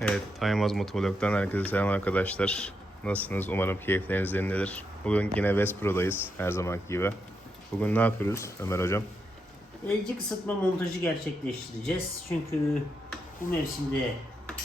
Evet, Aymaz Motovlog'dan herkese selam arkadaşlar. Nasılsınız? Umarım keyifleriniz yerindedir. Bugün yine Vespro'dayız her zamanki gibi. Bugün ne yapıyoruz Ömer Hocam? Elcik ısıtma montajı gerçekleştireceğiz. Çünkü bu mevsimde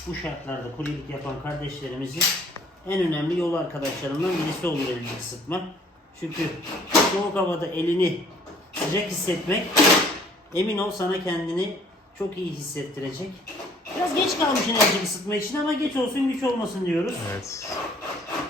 bu şartlarda kuryelik yapan kardeşlerimizin en önemli yol arkadaşlarından birisi olur elcik ısıtma. Çünkü soğuk havada elini sıcak hissetmek emin ol sana kendini çok iyi hissettirecek. Biraz geç kalmışsın elcik ısıtma için ama geç olsun güç olmasın diyoruz. Evet.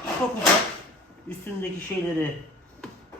Ufak ufak üstündeki şeyleri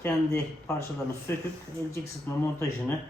kendi parçalarını söküp elcik ısıtma montajını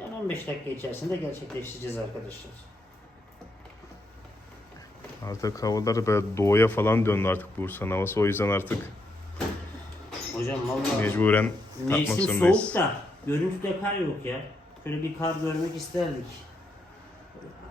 yani 15 dakika içerisinde gerçekleştireceğiz arkadaşlar. Artık havalar böyle doğuya falan döndü artık Bursa'nın havası. O yüzden artık Hocam vallahi mecburen takmak mevsim zorundayız. soğuk da görüntüde kar yok ya. Şöyle bir kar görmek isterdik.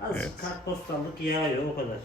Az Evet. kartpostallık yağıyor o kadar.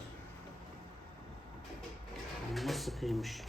Nasıl kıymış.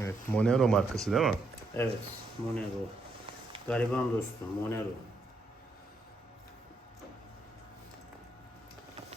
Evet, Monero markası değil mi? Evet, Monero. Gariban dostum, Monero.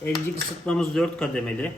Elcik ısıtmamız 4 kademeli.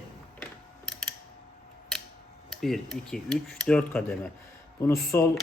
1, 2, 3, 4 kademe. Bunu sol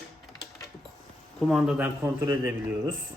kumandadan kontrol edebiliyoruz.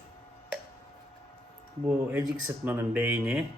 Bu elcik ısıtmanın beyni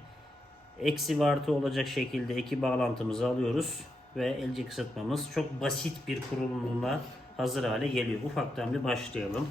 eksi ve artı olacak şekilde iki bağlantımızı alıyoruz ve elcik ısıtmamız çok basit bir kurulumla hazır hale geliyor. Ufaktan bir başlayalım.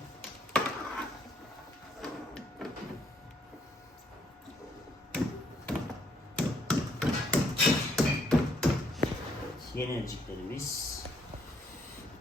Yeni elciklerimiz.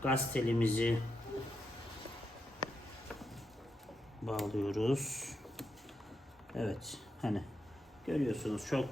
Gaz telimizi bağlıyoruz. Evet. Hani görüyorsunuz çok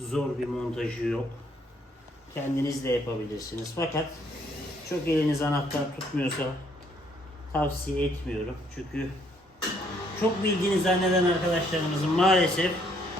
zor bir montajı yok. Kendiniz de yapabilirsiniz. Fakat çok eliniz anahtar tutmuyorsa tavsiye etmiyorum. Çünkü çok bildiğini zanneden arkadaşlarımızın maalesef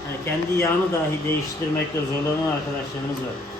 hani kendi yağını dahi değiştirmekte zorlanan arkadaşlarımız var.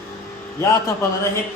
Yağ tapaları hep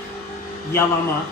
yalama.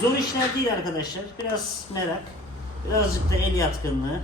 Zor işler değil arkadaşlar. Biraz merak. Birazcık da el yatkınlığı.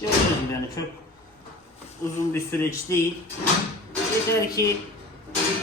Gördüğünüz gibi yani çok uzun bir süreç değil. Yeter ki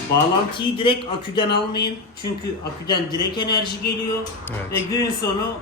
bağlantıyı direkt aküden almayın. Çünkü aküden direkt enerji geliyor. Evet. Ve gün sonu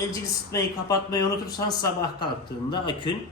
elcik ısıtmayı kapatmayı unutursan sabah kalktığında akün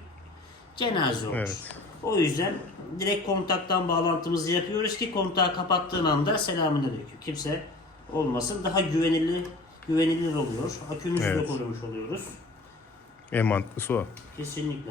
cenaze olur. Evet. O yüzden direkt kontaktan bağlantımızı yapıyoruz ki kontağı kapattığın anda selamünaleyküm. Kimse olmasın. Daha güvenilir güvenilir oluyor. Akümüzü de Evet. korumuş oluyoruz. En mantıklısı o. Kesinlikle.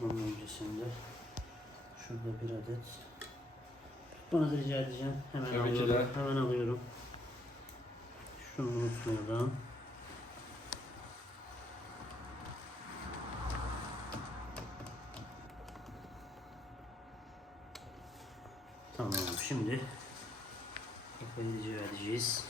Bunun öncesinde şurada bir adet bana da rica edeceğim. Hemen Tabii alıyorum. Hemen alıyorum. Şunu unutmadan. Tamam şimdi rica edeceğiz.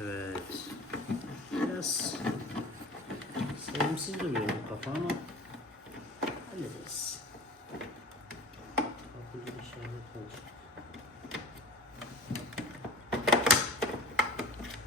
Evet. Biraz sevimsiz duruyor bu kafa ama hallederiz. Bakın.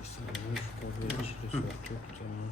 Şu kabloyu içeri soktuk. Tamam.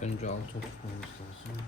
Önce alta tutmamız lazım.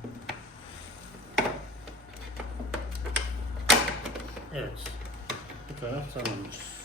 Evet. Bu taraf tamamdır.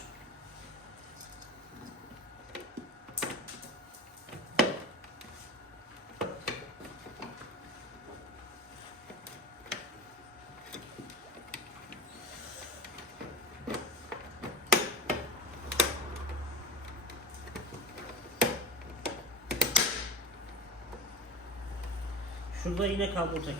Şurada yine kablo takıldı.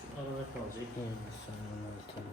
Şu arada kalacak. Yani tamam.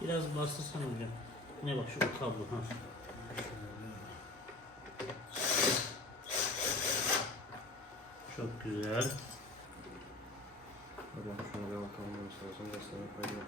Biraz bastırsana hocam. Ne bak şu kablo. Ha. Çok güzel. Nasıl olsun. Resme koyuyor.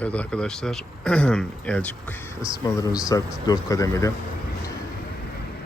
Evet arkadaşlar, elcik ısıtmalarımızı taktık 4 kademeli.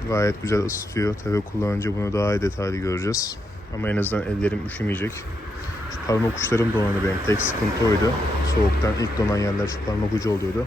Gayet güzel ısıtıyor. Tabii kullanınca bunu daha detaylı göreceğiz. Ama en azından ellerim üşümeyecek. Şu parmak uçlarım dolandı benim. Tek sıkıntı oydu. Soğuktan ilk donan yerler şu parmak ucu oluyordu.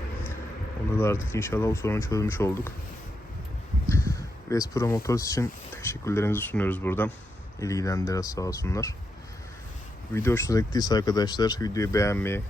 Onda da artık inşallah o sorunu çözmüş olduk. Vespro Motors için teşekkürlerimizi sunuyoruz buradan. İlgilendiren sağ olsunlar. Video hoşunuza gittiyse arkadaşlar videoyu beğenmeyi,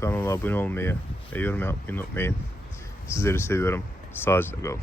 kanala abone olmayı ve yorum yapmayı unutmayın. Sizleri seviyorum. Sağlıcakla kalın.